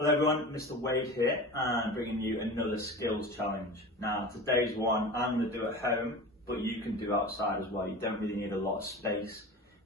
Hello everyone, Mr. Wade here and bringing you another skills challenge. Now today's one I'm going to do at home but you can do outside as well. You don't really need a lot of space.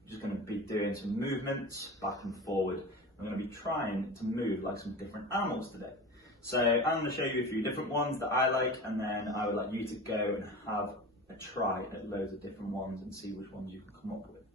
You're just going to be doing some movements back and forward. I'm going to be trying to move like some different animals today. So I'm going to show you a few different ones that I like and then I would like you to go and have a try at loads of different ones and see which ones you can come up with.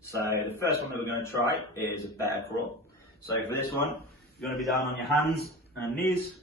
So the first one that we're going to try is a bear crawl. So for this one, you're going to be down on your hands and knees,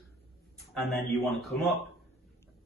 and then you want to come up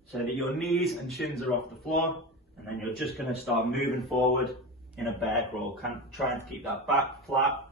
so that your knees and shins are off the floor, and then you're just going to start moving forward in a bear crawl, trying to keep that back flat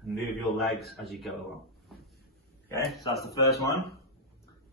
and move your legs as you go along. Okay, so that's the first one.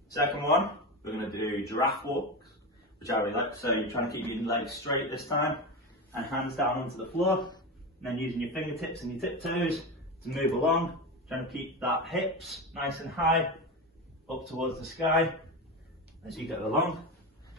Second one, we're going to do giraffe walks, which I really like. So you're trying to keep your legs straight this time, and hands down onto the floor, and then using your fingertips and your tiptoes to move along Trying to keep that hips nice and high up towards the sky as you go along.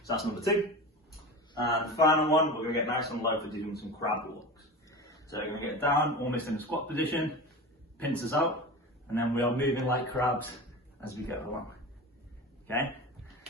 So that's number two. And the final one, we're going to get nice and low for doing some crab walks. So we're going to get down almost in a squat position, pincers out, and then we are moving like crabs as we go along. Okay?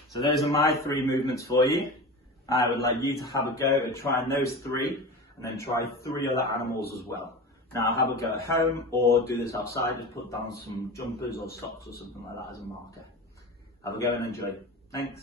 So those are my three movements for you. I would like you to have a go at trying those three and then try three other animals as well. Now have a go at home or do this outside, just put down some jumpers or socks or something like that as a marker. Have a go and enjoy. Thanks.